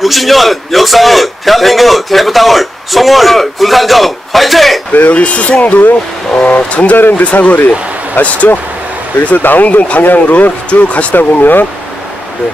60년 역사의 대한민국 대부타월 송월 군산점 화이팅! 네, 여기 수송동 어, 전자랜드 사거리 아시죠? 여기서 나운동 방향으로 쭉 가시다 보면 네,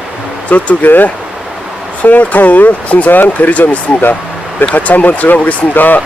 저쪽에 송월타울 군산 대리점 있습니다. 네, 같이 한번 들어가 보겠습니다.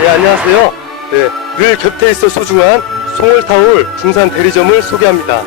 네, 안녕하세요. 네, 늘 곁에 있어 소중한 송월타울 군산 대리점을 소개합니다.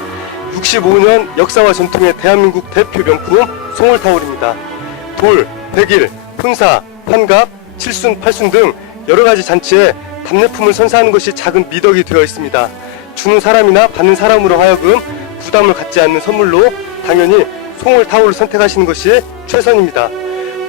65년 역사와 전통의 대한민국 대표 명품 송월타올입니다. 돌, 백일, 훈사, 환갑, 칠순, 팔순 등 여러 가지 잔치에 답례품을 선사하는 것이 작은 미덕이 되어 있습니다. 주는 사람이나 받는 사람으로 하여금 부담을 갖지 않는 선물로 당연히 송월타올을 선택하시는 것이 최선입니다.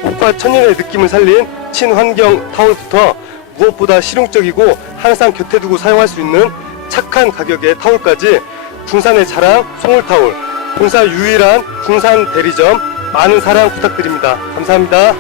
옷과 천년의 느낌을 살린 친환경 타올부터 무엇보다 실용적이고 항상 곁에 두고 사용할 수 있는 착한 가격의 타올까지 군산의 자랑 송월타올 본사 유일한 군산 대리점 많은 사랑 부탁드립니다. 감사합니다.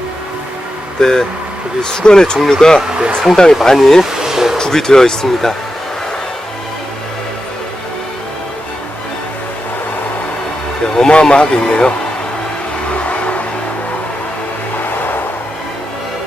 네, 여기 수건의 종류가 네, 상당히 많이 네, 구비되어 있습니다. 네, 어마어마하게 있네요.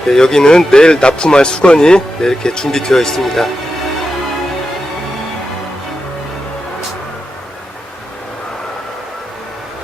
네, 여기는 내일 납품할 수건이 네, 이렇게 준비되어 있습니다.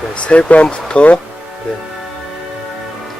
네, 세관부터 네,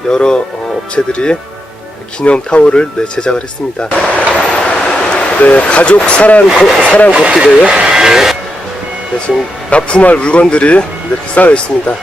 여러 어, 업체들이 기념 타올을 네, 제작을 했습니다. 네, 가족 사랑, 거- 사랑 걷기 대회. 네. 네, 지금 납품할 물건들이 이렇게 쌓여 있습니다.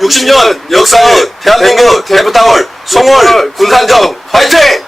육십 년 역사의 대한민국 대부타월 송월 군산점 화이팅!